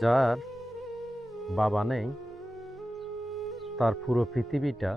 যার বাবা নেই, তার পুরো পৃথিবীটা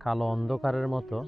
কালো অন্ধকারের মতো।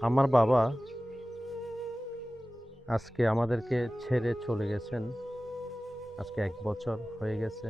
আমার বাবা আজকে আমাদেরকে ছেড়ে চলে গেছেন। আজকে এক বছর হয়ে গেছে।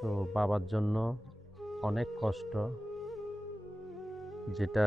তো বাবার জন্য অনেক কষ্ট, যেটা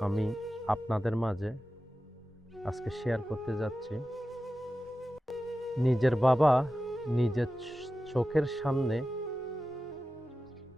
আমি আপনাদের মাঝে আজকে শেয়ার করতে যাচ্ছি। নিজের বাবা নিজের চোখের সামনে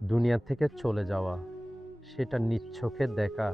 দুনিয়া থেকে চলে যাওয়া, সেটা চোখে দেখা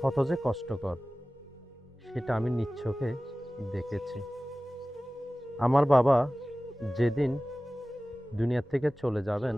কত যে কষ্টকর, সেটা আমি চোখে দেখেছি। আমার বাবা যেদিন দুনিয়া থেকে চলে যাবেন,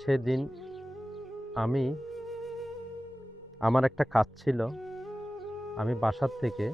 সেদিন আমি, আমার একটা কাজ ছিল, আমি বাসার থেকে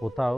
কোথাও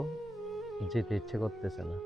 যেতে ইচ্ছে করতেছে না।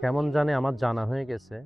কেমন জানে আমার জানা হয়ে গেছে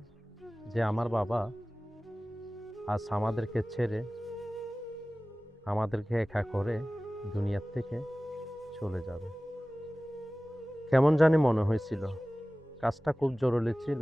যে আমার বাবা আজ আমাদেরকে ছেড়ে আমাদেরকে একা করে দুনিয়ার থেকে চলে যাবে। কেমন জানি মনে হয়েছিল, কাজটা খুব জরুরি ছিল,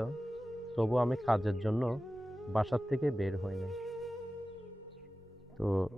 তবু আমি কাজের জন্য বাসার থেকে বের হইনি। তো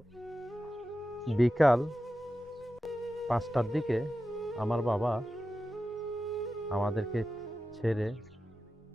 বিকাল পাঁচটার দিকে আমার বাবা আমাদেরকে ছেড়ে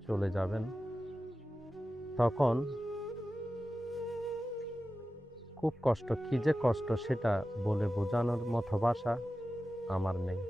চলে যাবেন। তখন খুব কষ্ট, কি যে কষ্ট সেটা বলে বোঝানোর মতো ভাষা আমার নেই।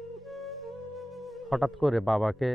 হঠাৎ করে বাবাকে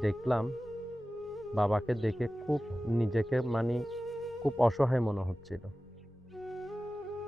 দেখলাম, বাবাকে দেখে খুব নিজেকে মানে খুব অসহায় মনে হচ্ছিল।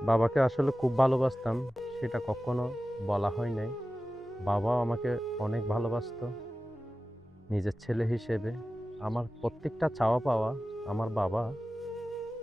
বাবাকে আসলে খুব ভালোবাসতাম, সেটা কখনো বলা হয় নাই। বাবাও আমাকে অনেক ভালোবাসতো। নিজের ছেলে হিসেবে আমার প্রত্যেকটা চাওয়া পাওয়া আমার বাবা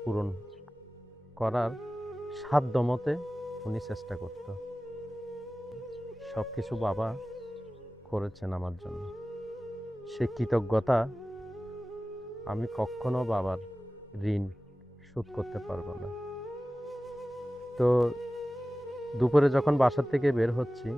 পূরণ করার সাধ্য মতে উনি চেষ্টা করত। সব কিছু বাবা করেছেন আমার জন্য। সে কৃতজ্ঞতা আমি কখনো বাবার ঋণ শোধ করতে পারব না। তো দুপুরে যখন বাসার থেকে বের হচ্ছি,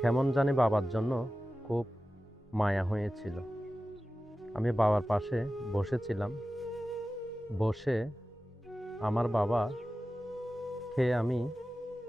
কেমন জানি বাবার জন্য খুব মায়া হয়েছিল। আমি বাবার পাশে বসেছিলাম। বসে আমার বাবা খেয়ে আমি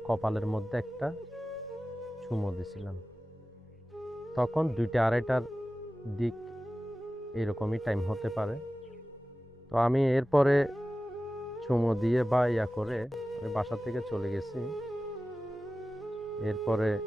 কপালের মধ্যে একটা চুমো দিছিলাম। তখন দুইটা আড়াইটার দিক এরকমই টাইম হতে পারে। তো আমি এরপরে চুমো দিয়ে বা ইয়া করে আমি বাসা থেকে চলে গেছি। এরপরে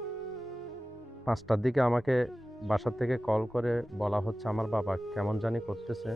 পাঁচটার দিকে আমাকে বাসা থেকে কল করে বলা হচ্ছে আমার বাবা কেমন জানি করতেছে।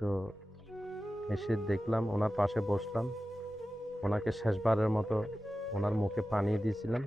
তো এসে দেখলাম ওনার পাশে বসলাম। ওনাকে শেষবারের মতো ওনার মুখে পানি দিয়েছিলাম।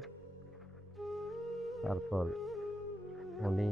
তারপর উনি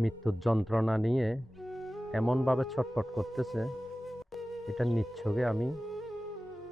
মৃত্যুর যন্ত্রণা নিয়ে এমনভাবে ছটফট করতেছে, এটা নিচ্ছকে আমি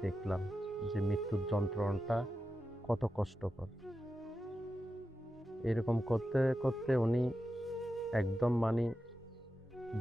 দেখলাম যে মৃত্যুর যন্ত্রণাটা কত কষ্টকর। এরকম করতে করতে উনি একদম মানে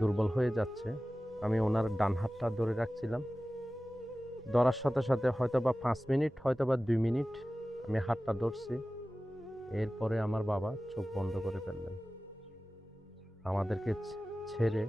দুর্বল হয়ে যাচ্ছে। আমি ওনার ডান হাতটা ধরে রাখছিলাম। ধরার সাথে সাথে হয়তো বা পাঁচ মিনিট হয়তো বা দুই মিনিট আমি হাতটা ধরছি। এরপরে আমার বাবা চোখ বন্ধ করে ফেললেন। আমাদেরকে ছেড়ে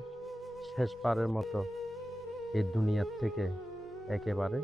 শেষবারের মতো এই দুনিয়ার থেকে একেবারে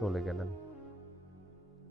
চলে গেলেন।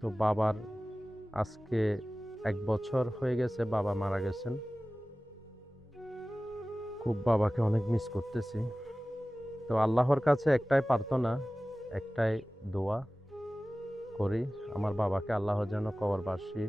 তো বাবার আজকে এক বছর হয়ে গেছে বাবা মারা গেছেন। খুব বাবাকে অনেক মিস করতেছি। তো আল্লাহর কাছে একটাই প্রার্থনা, একটাই দোয়া করি, আমার বাবাকে আল্লাহ যেন কবরবাসী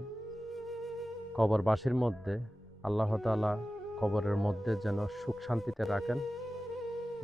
কবরবাসীর মধ্যে, আল্লাহ তাআলা কবরের মধ্যে যেন সুখ শান্তিতে রাখেন,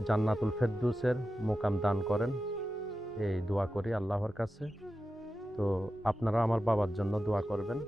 জান্নাতুল ফেরদুসের মোকাম দান করেন, এই দোয়া করি আল্লাহর কাছে। তো আপনারা আমার বাবার জন্য দোয়া করবেন।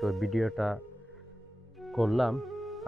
তো ভিডিওটা করলাম।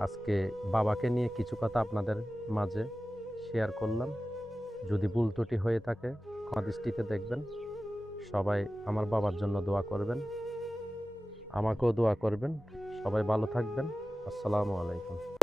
আজকে বাবাকে নিয়ে কিছু কথা আপনাদের মাঝে শেয়ার করলাম। যদি ভুল ত্রুটি হয়ে থাকে দৃষ্টিতে দেখবেন। সবাই আমার বাবার জন্য দোয়া করবেন। আমাকেও দোয়া করবেন। সবাই ভালো থাকবেন। আসসালামু আলাইকুম।